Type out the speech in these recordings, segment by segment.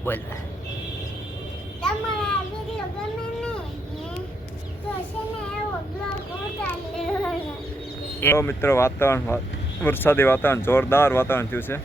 બોલ તો છે ને એવો બ્લોગ ઉતાર લેવાનો તો મિત્રો વાતાવરણ વરસાદી વાતાવરણ જોરદાર વાતાવરણ થયું છે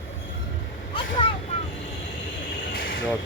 જો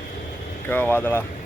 કેવા વાદળા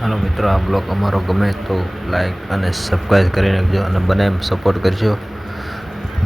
હાલો મિત્રો, આ બ્લોગ અમારો ગમે તો લાઈક અને સબસ્ક્રાઈબ કરી નાખજો અને બને એમ સપોર્ટ કરજો.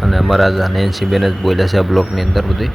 અને અમારા જ નેન્સીબેન જ બોલ્યા છે આ બ્લોગની અંદર બધી.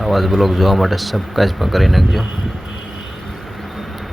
આવા જ બ્લોગ જોવા માટે સબસ્ક્રાઈબ પણ કરી નાખજો.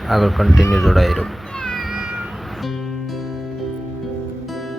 આગળ કન્ટિન્યુ જોડાઈ રહ્યો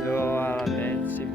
જો છે.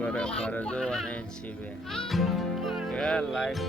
કરે કરે જો નેન્સી બેન. કે લાઈફ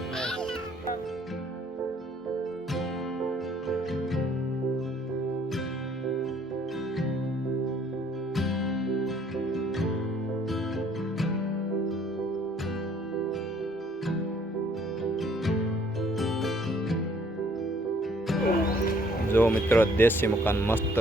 જો મિત્રો દેશી મકાન મસ્ત.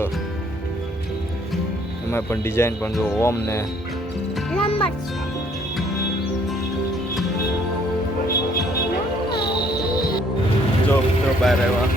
એમાં પણ ડિઝાઇન પણ જો ઓમ ને. નંબર છે. બહાર આવ્યા.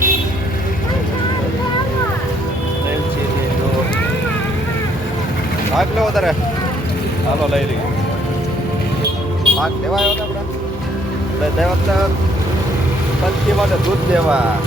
ભાગ લેવો તારે હાલો લઈ લઈએ. ભાગ લેવા આવ્યો હતા આપણે. એટલે દેવા. તો પંથી માટે દૂધ દેવા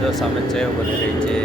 જો સામે ચેવ બની રહી છે